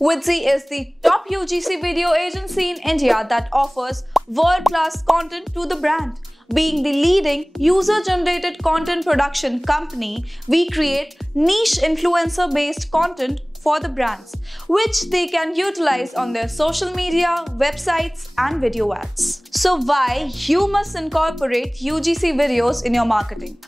Vidzy is the top UGC video agency in India that offers world-class content to the brand. Being the leading user-generated content production company, we create niche influencer-based content for the brands, which they can utilize on their social media, websites, and video ads. So why you must incorporate UGC videos in your marketing?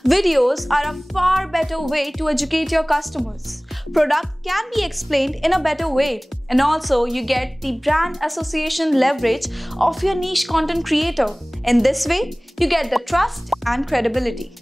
Videos are a far better way to educate your customers. Product can be explained in a better way. And also you get the brand association leverage of your niche content creator. In this way, you get the trust and credibility.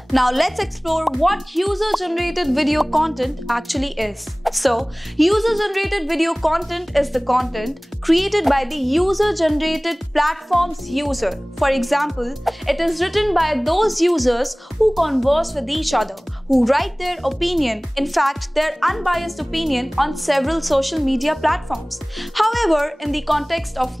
Now let's explore what user-generated video content actually is. So, user-generated video content is the content created by the user-generated platform's user. For example, it is written by those users who converse with each other, who write their opinion, in fact, their unbiased opinion on several social media platforms. However, in the context of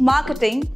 marketing,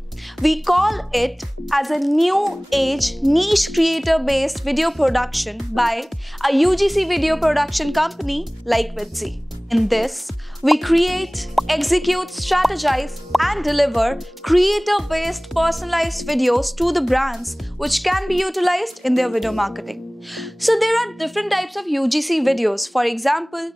we call it as a new age niche creator based video production by a UGC video production company like Vidzy. In this, we create, execute, strategize, and deliver creator-based personalized videos to the brands which can be utilized in their video marketing. So there are different types of UGC videos. For example,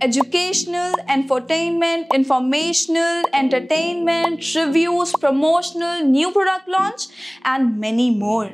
educational, infotainment, informational, entertainment, reviews, promotional, new product launch, and many more.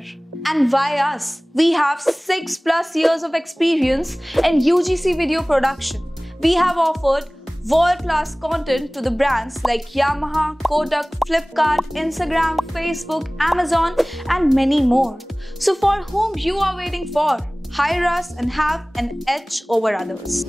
And why us? We have 6 plus years of experience in UGC video production. We have offered world-class content to the brands like Yamaha, Kotak, Flipkart, Instagram, Facebook, Amazon, and many more. So for whom you are waiting for, hire us and have an edge over others.